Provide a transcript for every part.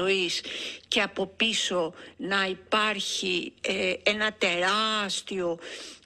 ζωής και από πίσω να υπάρχει ε, ένα τεράστιο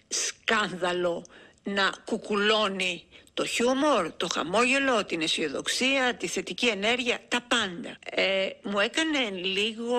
σκάνδαλο να κουκουλώνει το χιούμορ, το χαμόγελο, την αισιοδοξία, τη θετική ενέργεια, τα πάντα. Ε, μου έκανε λίγο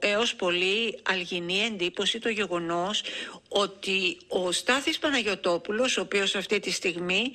έως πολύ αλγινή εντύπωση το γεγονός ότι ο Στάθης Παναγιωτόπουλος, ο οποίος αυτή τη στιγμή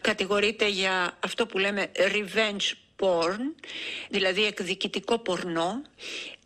κατηγορείται για αυτό που λέμε revenge porn, δηλαδή εκδικητικό πορνό,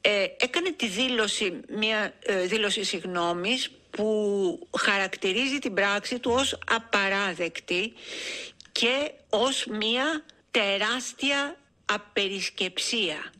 ε, έκανε τη δήλωση, μια ε, δήλωση συγγνώμης που χαρακτηρίζει την πράξη του ως απαράδεκτη και ως μια τεράστια απερισκεψία.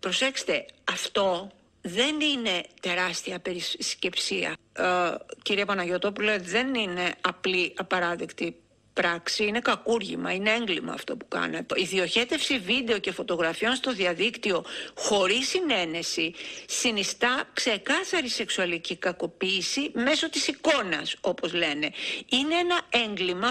Προσέξτε, αυτό δεν είναι τεράστια απερισκεψία. Ε, κύριε Παναγιώτοπουλε, δεν είναι απλή απαράδεκτη πράξη, είναι κακούργημα, είναι έγκλημα αυτό που κάνατε. Η διοχέτευση βίντεο και φωτογραφιών στο διαδίκτυο χωρίς συνένεση συνιστά ξεκάθαρη σεξουαλική κακοποίηση μέσω της εικόνας, όπως λένε. Είναι ένα έγκλημα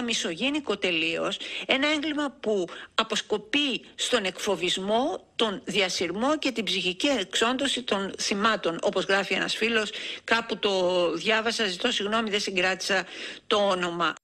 μισογένικο τελείως, ένα έγκλημα που αποσκοπεί στον εκφοβισμό, τον διασυρμό και την ψυχική εξόντωση των θυμάτων, όπως γράφει ένας φίλος, κάπου το διάβασα, ζητώ συγγνώμη, δεν συγκράτησα το όνομα.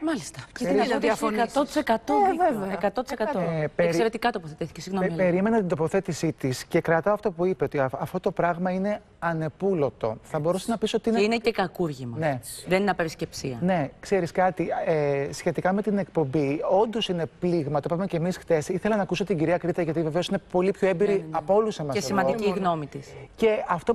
Μάλιστα. Και Ξέρεις, την διαφωνία. 100%. Ε, βέβαια. 100%. Ε, περί- Εξαιρετικά τοποθετήθηκε. Συγγνώμη. Πε- Ελένη. περίμενα την τοποθέτησή της και κρατάω αυτό που είπε, ότι α- αυτό το πράγμα είναι ανεπούλωτο. Θα μπορούσε να πεις ότι είναι. Και είναι και κακούργημα. Ναι. Δεν είναι απερισκεψία. Ναι, ξέρεις κάτι, ε, σχετικά με την εκπομπή, όντως είναι πλήγμα. Το είπαμε και εμείς χτες. Ήθελα να ακούσω την κυρία Κρήτα, γιατί βεβαίως είναι πολύ πιο έμπειρη από όλους εμάς. Και σημαντική η γνώμη της. Και αυτό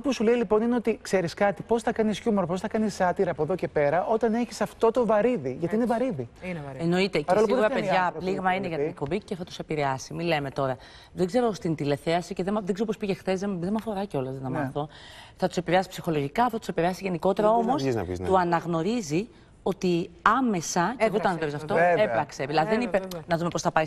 που σου λέει λοιπόν είναι ότι ξέρεις κάτι, πώς θα κάνεις χιούμορ, πώς θα κάνεις σάτυρα από εδώ και πέρα, όταν έχεις αυτό το βαρύδι. Γιατί είναι βαρύδι. Είναι βαρύ. Εννοείται. Και Παρόλο που σίγουρα, δεν φταίνε οι παιδιά, άνθρωποι, πλήγμα είναι για την δηλαδή. εκπομπή και θα τους επηρεάσει. Μην λέμε τώρα. Δεν ξέρω στην τηλεθέαση και δεν, μα- δεν ξέρω πώς πήγε χθες, δεν, δεν με αφορά κιόλας να Ναι. μάθω. Θα τους επηρεάσει ψυχολογικά, θα τους επηρεάσει γενικότερα. Δεν μπορεί να Όμως βγεις να πεις, ναι. του αναγνωρίζει ότι άμεσα. Και εγώ το Έπραξε, αναγνωρίζω αυτό. βέβαια. Έπραξε. Δηλαδή δεν Βέβαια, είπε βέβαια. να δούμε πώς θα πάει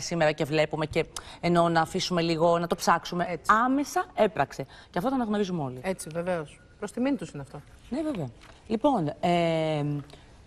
σήμερα και βλέπουμε και ενώ να αφήσουμε λίγο, να το ψάξουμε. Έτσι. Άμεσα έπραξε. Και αυτό το αναγνωρίζουμε όλοι. Έτσι, βεβαίως. Προς τιμήν τους είναι αυτό. Ναι, βέβαια. Λοιπόν, ε,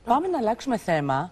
πάμε να αλλάξουμε θέμα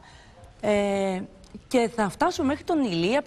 ε, και θα φτάσουμε μέχρι τον Ηλία